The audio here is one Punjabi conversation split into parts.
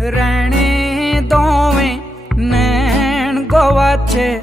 ਰਹਿਣੇ ਦੋਵੇਂ ਨੈਣ ਗਵਾਚੇ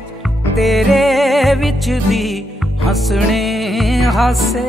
ਤੇਰੇ ਵਿੱਚ ਦੀ ਹੱਸਣੇ ਹਾਸੇ।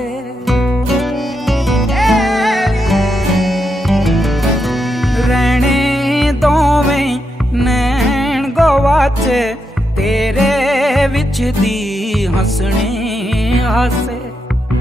ਰਹਿਣੇ ਦੋਵੇਂ ਨੈਣ ਗਵਾਚੇ ਤੇਰੇ ਵਿੱਚ ਦੀ ਹੱਸਣੇ ਹਾਸੇ।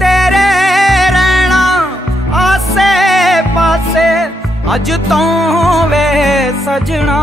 ਤੇਰੇ ਰਹਿਣਾ ਆਸੇ ਪਾਸੇ, ਅੱਜ ਤੋਂ ਵੇ ਸਜਣਾ।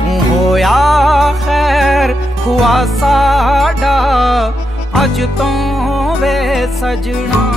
ਤੂੰ ਹੋਇਆ ਖੈਰ ਖੁਆ ਸਾਡਾ। ਅੱਜ ਤੋਂ ਵੇ ਸਜਣਾ।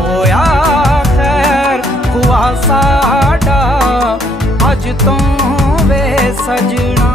ਹੋਇਆ ਖੈਰ ਖੁਆ ਸਾਡਾ। ਅੱਜ ਤੋਂ ਵੇ ਸਜਣਾ।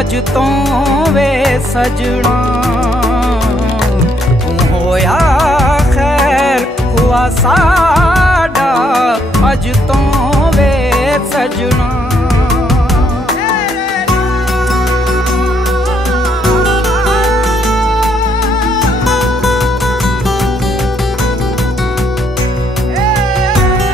ਅੱਜ ਤੋਂ ਵੇ ਸਜਣਾ। ਤੂੰ ਹੋਇਆ ਖੈਰ ਖੁਆ ਸਾਡਾ ਅੱਜ ਤੋਂ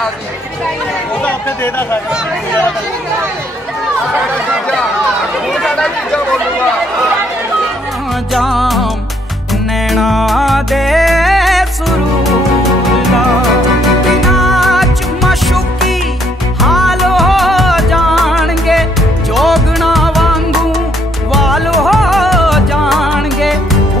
ਉਹ ਤਾਂ ਉੱਥੇ ਦੇਦਾ ਸਾਡਾ ਸਾਡਾ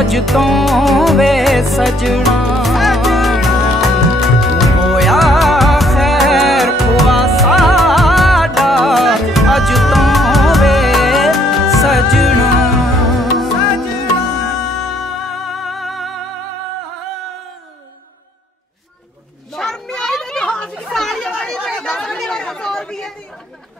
ਅੱਜ ਤੋਂ ਵੇ ਸਜਣਾ। ਹੋਇਆ ਖੈਰ ਪੁਆ ਸਾਡਾ, ਅੱਜ ਤੋਂ ਵੇ ਸਜਣਾ। ਸ਼ਰਮ ਨਹੀਂ ਆਈ ਤੈਨੂੰ? ਹਾਸ ਸਾਰੀ ਵਾਲੀ ਪੈਦਾ ਸਾਡੀ ਵਾਲੀ 100 ਰੁਪਏ ਦੀ।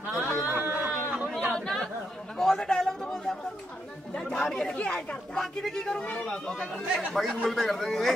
ਬੋਲ ਬਾਕੀ ਤੇ ਕੀ ਕਰੂੰਗੀ? ਗੂਗਲ ਪੇ ਕਰ ਦੇਂਗੇ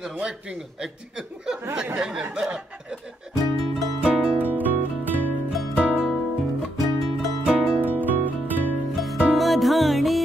finger, white finger, acting. Madhani.